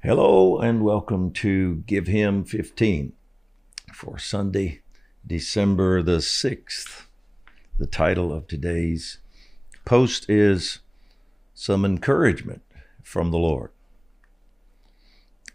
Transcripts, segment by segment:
Hello and welcome to Give Him 15 for Sunday, December the 6th. The title of today's post is Some Encouragement from the Lord.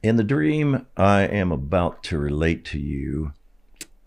In the dream I am about to relate to you,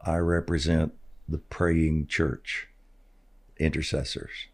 I represent the praying church, intercessors.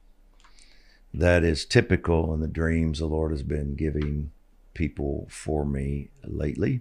That is typical in the dreams the Lord has been giving people for me lately.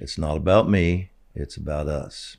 It's not about me, it's about us.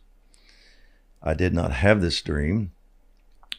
I did not have this dream.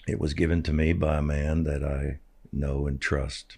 It was given to me by a man that I know and trust.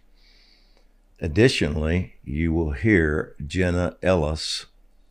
Additionally, you will hear Jenna Ellis,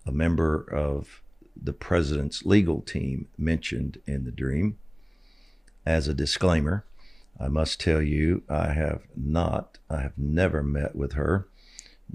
a member of the president's legal team, mentioned in the dream. As a disclaimer, I must tell you, I have not, I have never met with her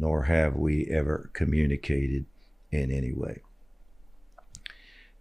nor have we ever communicated in any way.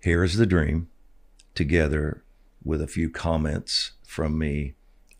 Here is the dream, together with a few comments from me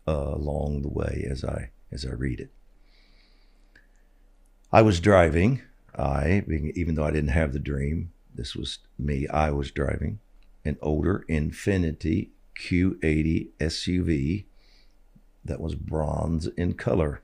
uh, along the way as I as I read it. I was driving. I, even though I didn't have the dream, this was me. I was driving an older Infiniti Q80 SUV that was bronze in color.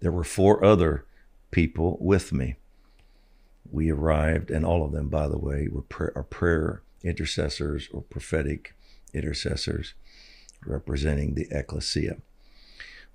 There were four other people with me. We arrived, and all of them, by the way, were prayer, are prayer intercessors or prophetic intercessors representing the ecclesia.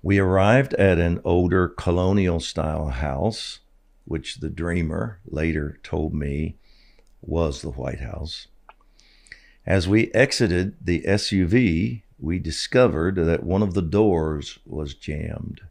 We arrived at an older colonial style house, which the dreamer later told me was the White House. As we exited the SUV, we discovered that one of the doors was jammed.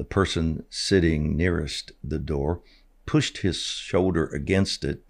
The person sitting nearest the door pushed his shoulder against it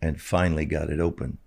and finally got it open.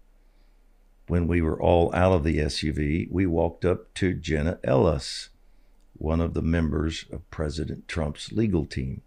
When we were all out of the SUV, we walked up to Jenna Ellis, one of the members of President Trump's legal team.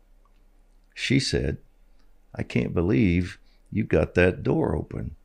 She said, I can't believe you got that door open.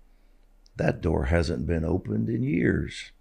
That door hasn't been opened in years.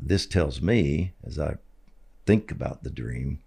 This tells me, as I think about the dream,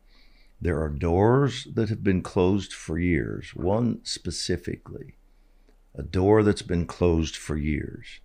there are doors that have been closed for years. One specifically, a door that's been closed for years,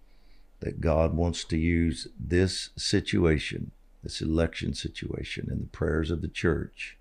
that God wants to use this situation, this election situation, in the prayers of the church,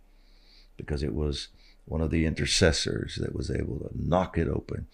because it was one of the intercessors that was able to knock it open.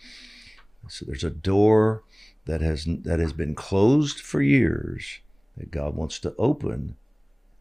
So there's a door that has that has been closed for years that God wants to open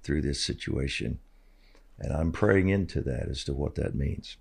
through this situation. And I'm praying into that as to what that means.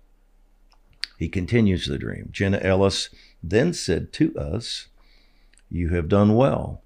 He continues the dream. Jenna Ellis then said to us, You have done well.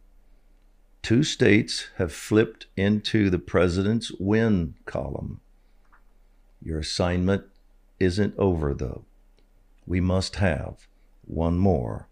Two states have flipped into the president's win column. Your assignment isn't over, though. We must have one more,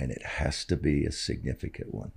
and it has to be a significant one.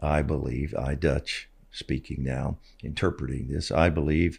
I believe, I, Dutch, speaking now, interpreting this, I believe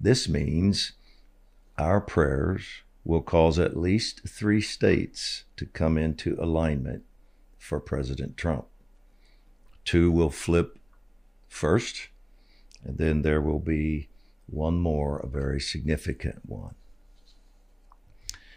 this means our prayers will cause at least three states to come into alignment for President Trump. Two will flip first, and then there will be one more, a very significant one.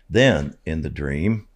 Then, in the dream,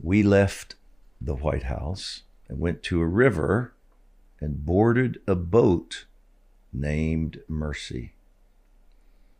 we left the White House and went to a river and boarded a boat named Mercy.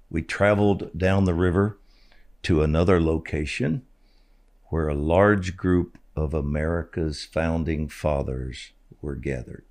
We traveled down the river to another location where a large group of America's founding fathers were gathered.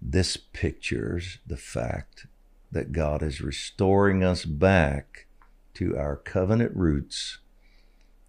This pictures the fact that God is restoring us back to our covenant roots,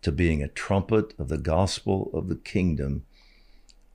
to being a trumpet of the gospel of the kingdom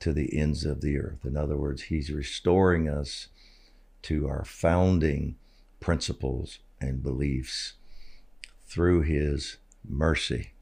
to the ends of the earth. In other words, He's restoring us to our founding principles and beliefs through His mercy.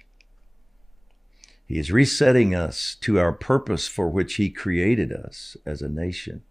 He is resetting us to our purpose for which He created us as a nation.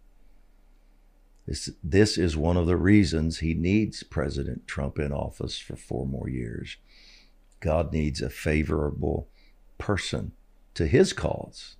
This, this is one of the reasons He needs President Trump in office for four more years. God needs a favorable person to His cause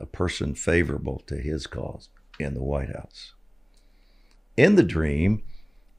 a person favorable to his cause in the White House. In the dream,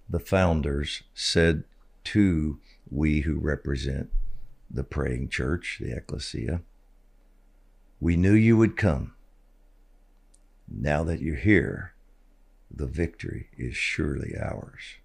the founders said to we who represent the praying church, the ecclesia, we knew you would come. Now that you're here, the victory is surely ours.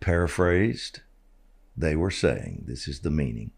Paraphrased, they were saying, this is the meaning,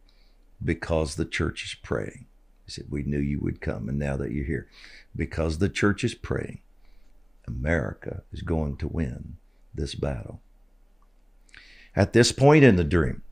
because the church is praying. He said, We knew you would come, and now that you're here, because the church is praying, America is going to win this battle. At this point in the dream,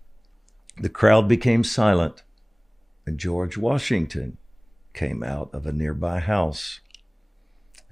the crowd became silent, and George Washington came out of a nearby house.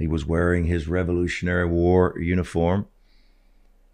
He was wearing his Revolutionary War uniform,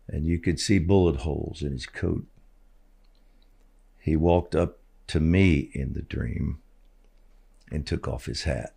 and you could see bullet holes in his coat. He walked up to me in the dream and took off his hat.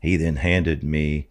He then handed me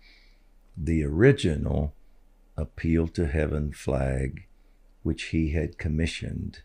the original Appeal to Heaven flag, which he had commissioned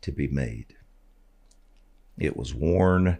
to be made. It was worn,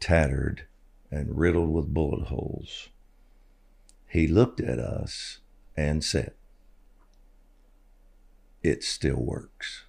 tattered, and riddled with bullet holes. He looked at us and said, It still works.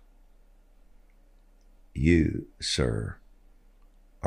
You, sir,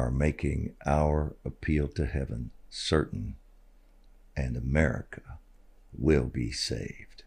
are making our appeal to heaven certain, and America will be saved.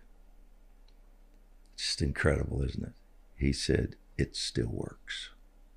Just incredible, isn't it? He said, It still works.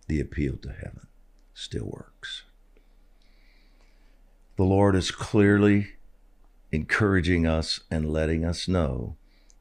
The appeal to heaven still works. The Lord is clearly encouraging us and letting us know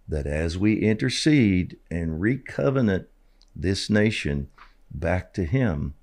that as we intercede and recovenant this nation back to Him,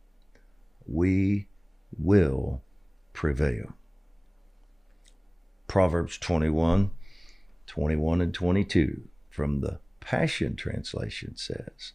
we will prevail. Proverbs 21, 21 and 22 from the Passion Translation says,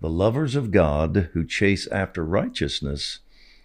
The lovers of God who chase after righteousness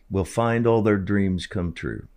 will find all their dreams come true.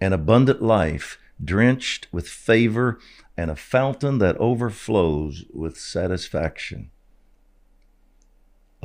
An abundant life drenched with favor and a fountain that overflows with satisfaction.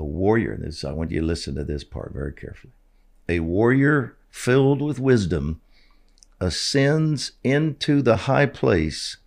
A warrior, And this I want you to listen to this part very carefully. A warrior filled with wisdom ascends into the high place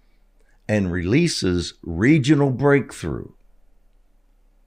and releases regional breakthrough,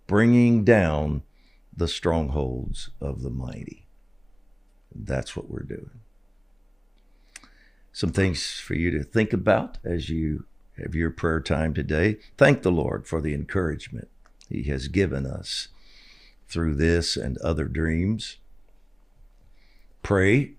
bringing down the strongholds of the mighty. That's what we're doing. Some things for you to think about as you have your prayer time today. Thank the Lord for the encouragement He has given us through this and other dreams. Pray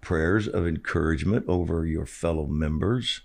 prayers of encouragement over your fellow members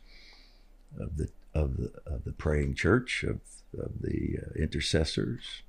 of the of the, of the praying church of, of the uh, intercessors.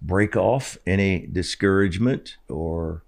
Break off any discouragement or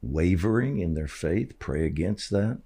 wavering in their faith. Pray against that.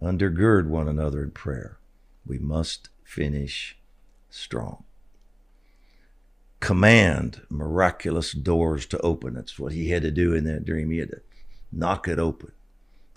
Undergird one another in prayer. We must finish strong. Command miraculous doors to open. That's what he had to do in that dream. He had to knock it open.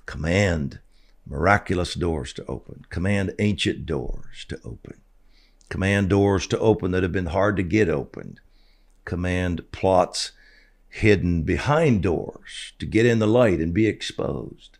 Command miraculous doors to open. Command ancient doors to open. Command doors to open that have been hard to get opened. Command plots hidden behind doors to get in the light and be exposed.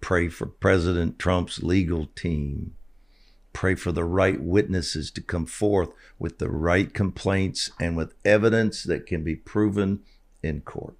Pray for President Trump's legal team. Pray for the right witnesses to come forth with the right complaints and with evidence that can be proven in court.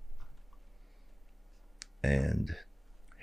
And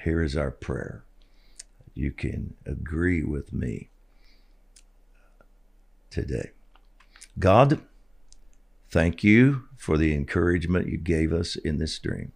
here is our prayer. You can agree with me today. God, thank you for the encouragement you gave us in this dream.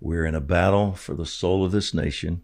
We're in a battle for the soul of this nation,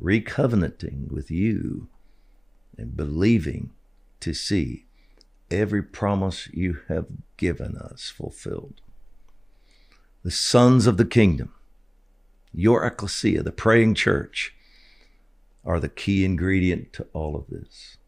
recovenanting with you and believing to see every promise you have given us fulfilled. The sons of the kingdom your ecclesia, the praying church, are the key ingredient to all of this.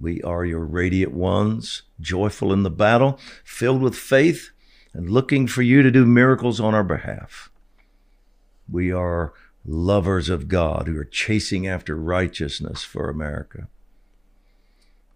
We are your radiant ones, joyful in the battle, filled with faith, and looking for you to do miracles on our behalf. We are lovers of God who are chasing after righteousness for America.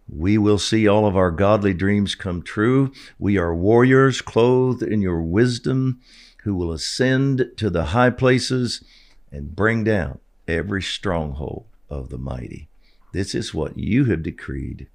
We will see all of our godly dreams come true. We are warriors clothed in your wisdom who will ascend to the high places and bring down every stronghold of the mighty. This is what you have decreed.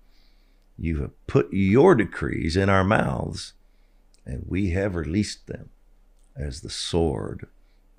You have put your decrees in our mouths, and we have released them as the sword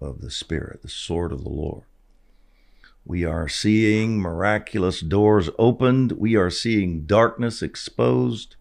of the Spirit, the sword of the Lord. We are seeing miraculous doors opened. We are seeing darkness exposed.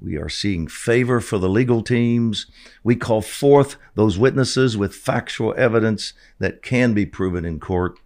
We are seeing favor for the legal teams. We call forth those witnesses with factual evidence that can be proven in court.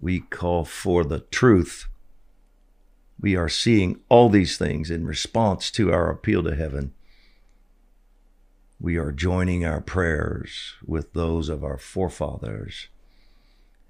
We call for the truth. We are seeing all these things in response to our appeal to heaven. We are joining our prayers with those of our forefathers,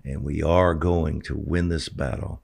and we are going to win this battle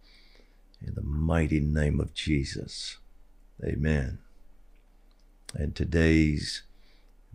in the mighty name of Jesus. Amen and today's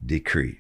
decree.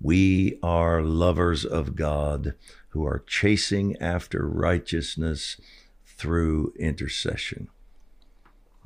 We are lovers of God who are chasing after righteousness through intercession.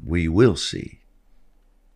We will see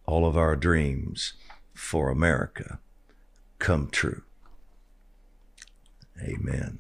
all of our dreams for America come true. Amen.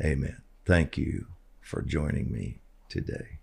Amen. Thank you for joining me today.